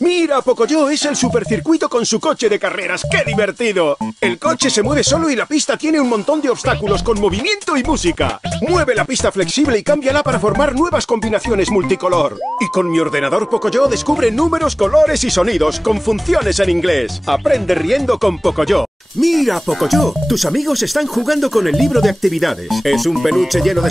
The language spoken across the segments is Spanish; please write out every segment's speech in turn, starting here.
Mira, Pocoyo es el supercircuito con su coche de carreras. ¡Qué divertido! El coche se mueve solo y la pista tiene un montón de obstáculos con movimiento y música. Mueve la pista flexible y cámbiala para formar nuevas combinaciones multicolor. Y con mi ordenador Pocoyo descubre números, colores y sonidos con funciones en inglés. Aprende riendo con Pocoyo. Mira, Pocoyo, tus amigos están jugando con el libro de actividades. Es un peluche lleno de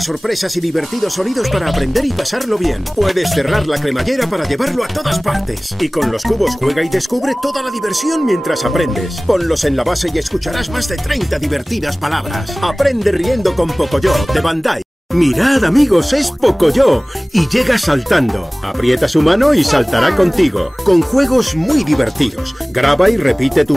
sorpresas y divertidos sonidos para aprender y pasarlo bien. Puedes cerrar la cremallera para llevarlo a todas partes. Y con los cubos juega y descubre toda la diversión mientras aprendes. Ponlos en la base y escucharás más de 30 divertidas palabras. Aprende riendo con Pocoyo de Bandai. Mirad amigos, es Pocoyo y llega saltando. Aprieta su mano y saltará contigo, con juegos muy divertidos. Graba y repite tu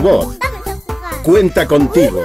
voz. Cuenta contigo.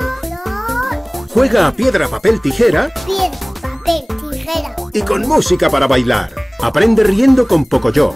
Juega a piedra, papel, tijera Piedra, papel, tijera. y con música para bailar. Aprende riendo con Pocoyo.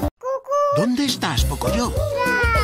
¿Dónde estás, Pocoyo?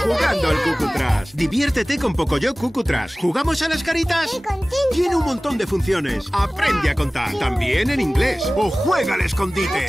Jugando al Cucutras. Diviértete con Pocoyo Cucutras. ¿Jugamos a las caritas? Tiene un montón de funciones. Aprende a contar. También en inglés. O juega al escondite.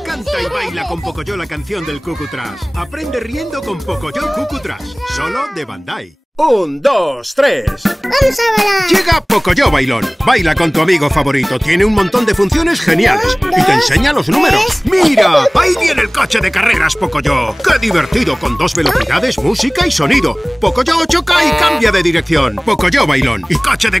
Canta y baila con Pocoyo la canción del Cucutras. Aprende riendo con Pocoyo Cucutras. Solo de Bandai. Un, dos, tres. Vamos a bailar. Llega Pocoyo Bailón. Baila con tu amigo favorito. Tiene un montón de funciones geniales. Y te enseña los números. ¡Mira! Ahí viene el coche de carreras Pocoyo. ¡Qué divertido! Con dos velocidades, música y sonido. Pocoyo choca y cambia de dirección. Pocoyo Bailón. Y coche de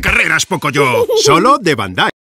carreras Pocoyo. Solo de Bandai.